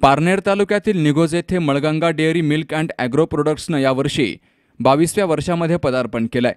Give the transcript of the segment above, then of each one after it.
पारनेर तालुक्यातील निगोज येथे Malganga dairy milk and agro प्रोडक्ट्सनं यावर्षी बावीसव्या वर्षामध्ये पदार्पण केलंय.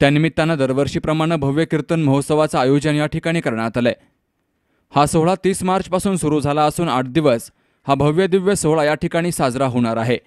त्यानिमित्तानं दरवर्षीप्रमाणे भव्य कीर्तन महोत्सवाचं आयोजन या ठिकाणी करण्यात आलंय. हा सोहळा तीस मार्चपासून सुरू झाला असून आठ दिवस हा भव्य दिव्य सोहळा या ठिकाणी साजरा होणार आहे.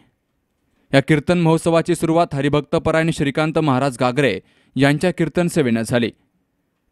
या कीर्तन महोत्सवाची सुरुवात हरिभक्तपरायण श्रीकांत महाराज गागरे यांच्या कीर्तन सेवेनं झाली.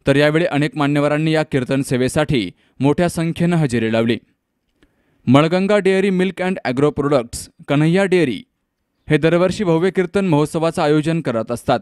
तर यावेळी अनेक मान्यवरांनी या कीर्तन सेवेसाठी मोठ्या संख्येनं हजेरी लावली. Malganga dairy milk and agro products Kanhaiya dairy हे दरवर्षी भव्य कीर्तन महोत्सवाचं आयोजन करत असतात.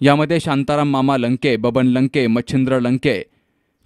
यामध्ये शांताराम मामा लंके बबन लंके मच्छिंद्र लंके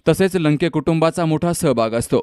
तसेच लंके कुटुंबाचा मोठा सहभाग असतो.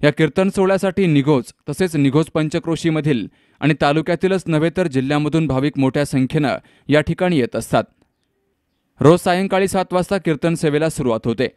या कीर्तन सोहळ्यासाठी निघोज तसेच निघोज पंचक्रोशीमधील आणि तालुक्यातीलच नव्हे तर जिल्ह्यामधून भाविक मोठ्या संख्येनं या ठिकाणी येत असतात. रोज सायंकाळी सात वाजता कीर्तन सेवेला सुरुवात होते.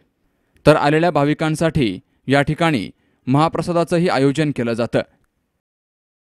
तर आलेल्या भाविकांसाठी या ठिकाणी महाप्रसादाचंही आयोजन केलं जातं.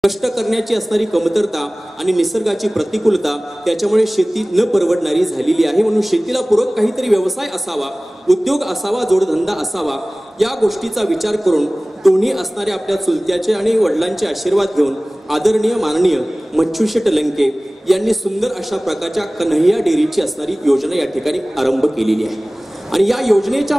कष्ट करण्याची असणारी कमतरता आणि निसर्गाची प्रतिकूलता त्याच्यामुळे शेती न परवडणारी झालेली आहे. म्हणून शेतीला पूरक काहीतरी व्यवसाय असावा उद्योग असावा जोडधंदा असावा या गोष्टीचा विचार करून दोन्ही असणाऱ्या आपल्या चुलत्याचे आणि वडिलांचे आशीर्वाद घेऊन आदरणीय माननीय मच्छुशेट लंके यांनी सुंदर अशा प्रकारच्या कन्हैया डेअरीची असणारी योजना या ठिकाणी आरंभ केलेली आहे. आणि या योजनेच्या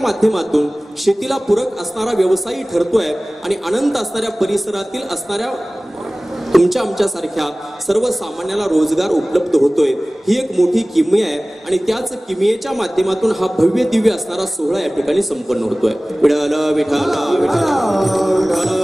माध्यमातून शेतीला पूरक असणारा व्यवसायी ठरतोय आणि अनंत असणाऱ्या परिसरातील असणाऱ्या तुमच्या आमच्यासारख्या सर्वसामान्याला रोजगार उपलब्ध होतोय. ही एक मोठी किमया आहे आणि त्याच किमयेच्या माध्यमातून हा भव्य दिव्य असणारा सोहळा या ठिकाणी संपन्न होतोय. विठाला विठाला विठाला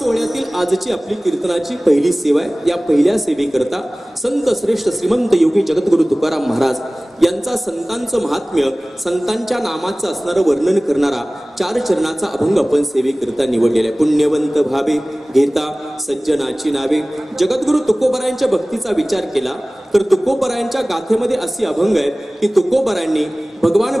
पुण्यातील आजची आपली कीर्तनाची पहिली सेवा आहे. या पहिल्या सेवेकरता संत श्रेष्ठ श्रीमंत योगी जगद्गुरु तुकाराम महाराज यांचा संतांचं महात्म्य संतांच्या नामाचं असणारं वर्णन करणारा चार चरणाचा अभंग आपण सेवेकरिता निवडलेला आहे. पुण्यवंत भावे घेता सज्जनाची नावे. जगद्गुरु तुकोबरायांच्या भक्तीचा विचार केला तर तुकोबरायांच्या गाथेमध्ये असे अभंग आहे की तुकोबरायांनी भगवान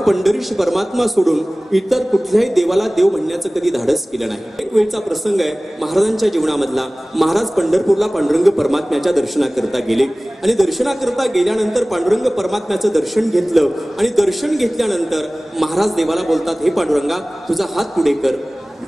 पंढरीश परमात्मा सोडून इतर कुठल्याही देवाला देव म्हणण्याचं कधी धाडस केलं नाही. एक वेळचा प्रसंग आहे महाराजांच्या जीवनामधला. महाराज पंढरपूरला पांडुरंग परमात्म्याच्या दर्शनाकरता गेले. आणि दर्शनाकरता गेल्यानंतर पांडुरंग परमात्म्याचं दर्शन दर्शन घेतलं. आणि दर्शन घेतल्यानंतर महाराज देवाला बोलतात हे पांडुरंगा तुझा हात पुढे कर.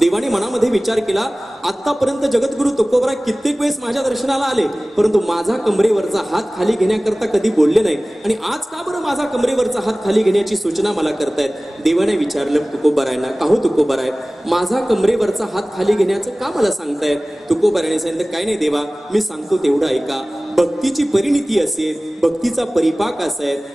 देवाने मनामध्ये विचार केला आतापर्यंत जगद्गुरु तुकोबरा कित्येक वेळेस माझ्या दर्शनाला आले परंतु माझा कमरेवरचा हात खाली घेण्याकरता कधी बोलले नाही. आणि आज का बरं माझा कमरेवरचा हात खाली घेण्याची सूचना मला करतायत? देवाने विचारलं तुकोबरायना का हो तुकोबराय? माझा कमरेवरचा हात खाली घेण्याचं का मला सांगतायत? तुकोबरायने सांगितलं काय नाही देवा मी सांगतो तेवढं ऐका. भक्तीची परिणिती असेल भक्तीचा परिपाक असेल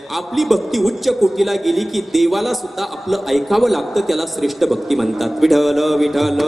आपली भक्ती उच्च कोटीला गेली की देवाला सुद्धा आपलं ऐकावं लागतं त्याला श्रेष्ठ भक्ती म्हणतात. विठल विठल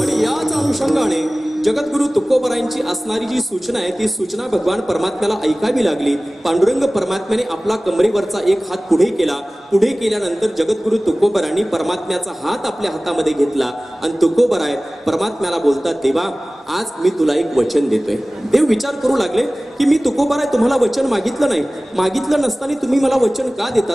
आणि याच अनुषंगाने जगद्गुरु तुकोबरायांची असणारी जी सूचना आहे ती सूचना भगवान परमात्म्याला ऐकावी लागली. पांडुरंग परमात्म्याने आपला कमरेवरचा एक हात पुढे केला. पुढे केल्यानंतर जगद्गुरु तुकोबरांनी परमात्म्याचा हात आपल्या हातामध्ये घेतला. आणि तुकोबराय परमात्म्याला बोलतात देवा आज मी तुला एक वचन देतोय. देव विचार करू लागले की मी तुकोबराय तुम्हाला वचन मागितलं नाही. मागितलं नसताना तुम्ही मला वचन का देता?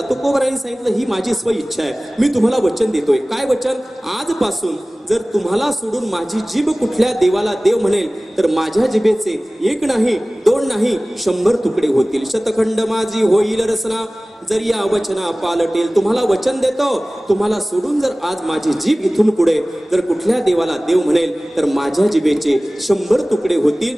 तुकोबरायांनी सांगितलं ही माझी स्व इच्छा आहे. मी तुम्हाला वचन देतोय. काय वचन? आजपासून जर तुम्हाला सोडून माझी जीभ कुठल्या देवाला देव म्हणेल तर माझ्या जिभेचे एक नाही दोन नाही शंभर तुकडे होतील. शतखंड माझी होईल रसना जर या वचना पालटेल तुम्हाला वचन देतो तुम्हाला सोडून जर आज माझी जीभ इथून पुढे जर कुठल्या देवाला देव म्हणेल तर माझ्या जिभेचे शंभर तुकडे होतील.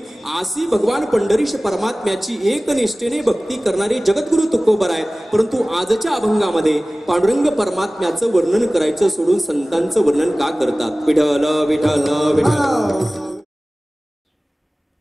आसी भगवान पंढरीश परमात्म्याची एकनिष्ठेने भक्ती करणारे जगद्गुरु तुकोबर आहेत. परंतु आजच्या अभंगामध्ये पांडुरंग परमात्म्याचं वर्णन करायचं सोडून संतांचं वर्णन का करतात? विठल विठल विठल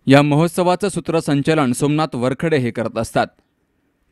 या महोत्सवाचं सूत्रसंचालन सोमनाथ वरखडे हे करत असतात.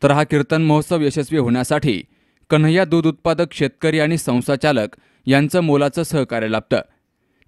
तर हा कीर्तन महोत्सव यशस्वी होण्यासाठी कन्हैया दूध उत्पादक शेतकरी आणि संस्थाचालक यांचं मोलाचं सहकार्य लाभतं.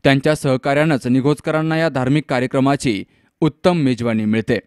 त्यांच्या सहकार्यानंच निघोजकरांना या धार्मिक कार्यक्रमाची उत्तम मेजवानी मिळते.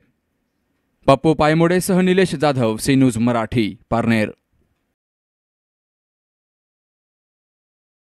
पप्पू पायमोडेसह निलेश जाधव सी न्यूज मराठी पारनेर.